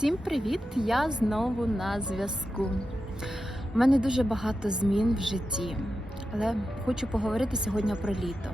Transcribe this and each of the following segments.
Всім привіт! Я знову на зв'язку. У мене дуже багато змін в житті, але хочу поговорити сьогодні про літо.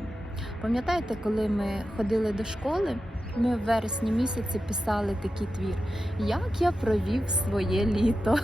Пам'ятаєте, коли ми ходили до школи, ми в вересні місяці писали такий твір, як я провів своє літо.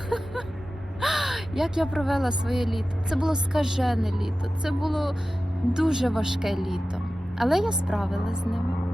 Як я провела своє літо? Це було скажене літо, це було дуже важке літо, але я справилась з ним.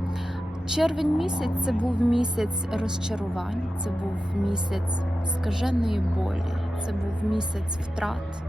Червень місяць це був місяць розчарувань, це був місяць скаженої болі, це був місяць втрат.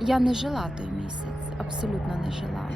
Я не жила той місяць, абсолютно не жила.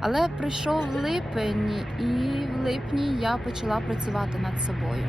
Але прийшов липень, і в липні я почала працювати над собою.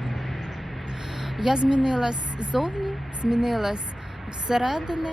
Я змінилась зовні, змінилась всередини.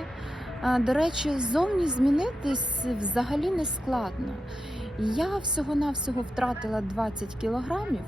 До речі, зовні змінитись взагалі не складно. Я всього-навсього втратила 20 кілограмів.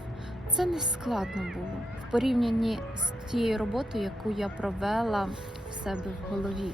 Це не складно було в порівнянні з тією роботою, яку я провела в себе в голові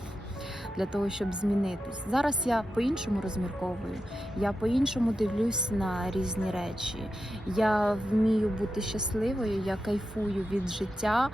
для того, щоб змінитись. Зараз я по-іншому розмірковую, я по-іншому дивлюсь на різні речі. Я вмію бути щасливою, я кайфую від життя,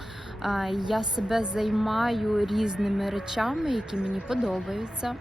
я себе займаю різними речами, які мені подобаються.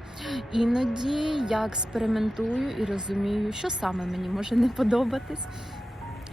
Іноді я експериментую і розумію, що саме мені може не подобатись.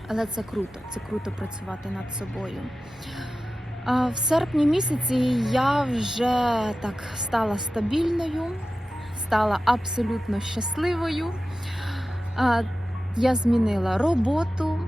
Але це круто, це круто працювати над собою. В серпні місяці я вже так стала стабільною, стала абсолютно щасливою. Я змінила роботу.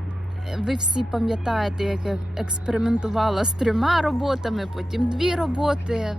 Ви всі пам'ятаєте, як я експериментувала з трьома роботами, потім дві роботи.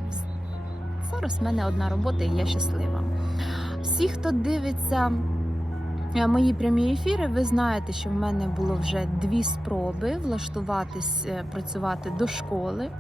Зараз в мене одна робота і я щаслива. Всі, хто дивиться мої прямі ефіри, ви знаєте, що в мене було вже дві спроби влаштуватись е, працювати до школи.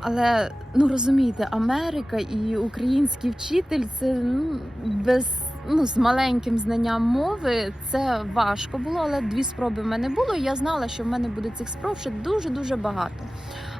Але ну розумієте, Америка і український вчитель це ну, без ну, з маленьким знанням мови це важко було, але дві спроби в мене було. І я знала, що в мене буде цих спроб ще дуже дуже багато.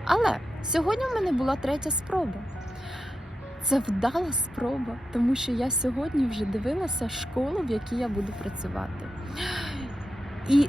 Але сьогодні в мене була третя спроба. Це вдала спроба, тому що я сьогодні вже дивилася школу, в якій я буду працювати. І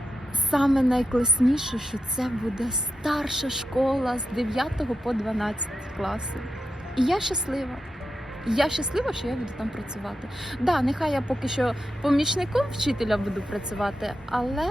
саме найкласніше, що це буде старша школа з 9 по 12 класи. І я щаслива. Я щаслива, що я буду там працювати. Да, нехай я поки що помічником вчителя буду працювати, але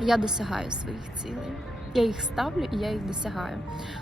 я досягаю своїх цілей. Я їх ставлю і я їх досягаю.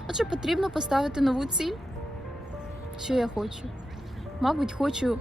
Отже, потрібно поставити нову ціль. Що я хочу? Мабуть, хочу,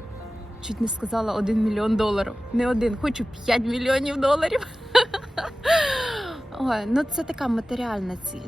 чуть не сказала, 1 мільйон доларів. Не один, хочу 5 мільйонів доларів. Ой, ну це така матеріальна ціль.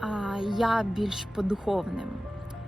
А я більш по духовним.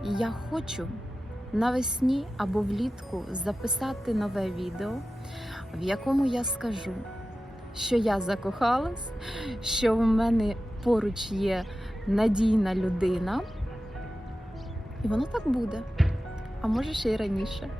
Я хочу навесні або влітку записати нове відео, в якому я скажу, що я закохалась, що в мене поруч є надійна людина. І воно так буде. А може ще й раніше.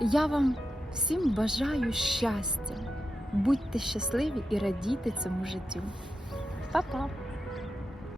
Я вам всім бажаю щастя. Будьте щасливі і радійте цьому життю. Па-па!